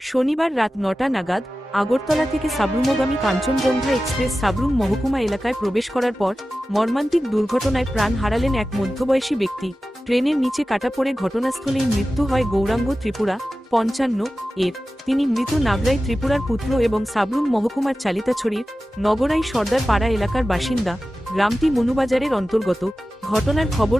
শনিবার রাত নটা নাগাদ আগরতলা থেকে সাবরুমগামী কাঞ্চনজঙ্ঘা এক্সপ্রেস সাবরুম মহকুমা এলাকায় প্রবেশ করার পর মর্মান্তিক দুর্ঘটনায় প্রাণ হারালেন এক মধ্যবয়সী ব্যক্তি। ট্রেনের নিচে কাটা পড়ে ঘটনাস্থলেই মৃত্যু হয় গৌরাঙ্গ ত্রিপুরা, পঞ্চান্ন, এর। তিনি মৃত নাগরাই ত্রিপুরার পুত্র এবং সাবরুম মহকুমার চালিতাছড়ির, নগরাই সর্দার পাড়া এলাকার বাসিন্দা। গ্রামটি মনুবাজারের অন্তর্গত। ঘটনার খবর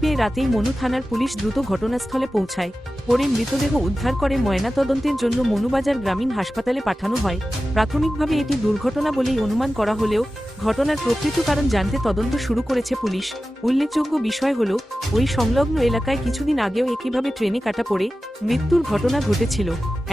পেয়ে রাতেই মনু থানার পুলিশ দ্রুত ঘটনাস্থলে পৌঁছায়। পরে মৃতদেহ উদ্ধার করে ময়নাতদন্তের জন্য মনুবাজার গ্রামীণ হাসপাতালে পাঠানো হয়। প্রাথমিকভাবে এটি দুর্ঘটনা বলেই অনুমান করা হলেও, ঘটনার প্রকৃত কারণ জানতে তদন্ত শুরু করেছে পুলিশ। উল্লেখযোগ্য বিষয় হল, ওই সংলগ্ন এলাকায় কিছুদিন আগেও একইভাবে ট্রেনে কাটা পড়ে মৃত্যুর ঘটনা ঘটেছিল।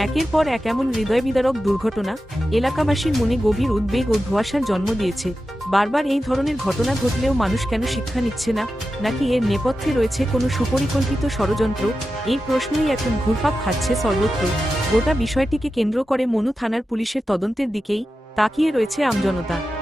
একের পর এক এমন হৃদয়বিদারক দুর্ঘটনা এলাকাবাসীর মনে গভীর উদ্বেগ ও ধোঁয়াশার জন্ম দিয়েছে। বারবার এই ধরনের ঘটনা ঘটলেও মানুষ কেন শিক্ষা নিচ্ছে না? নাকি এর নেপথ্যে রয়েছে কোনো সুপরিকল্পিত ষড়যন্ত্র? এই প্রশ্নেই এখন ঘুরপাক খাচ্ছে সর্বত্র। গোটা বিষয়টিকে কেন্দ্র করে মনু থানার পুলিশের তদন্তের দিকেই তাকিয়ে রয়েছে আমজনতা।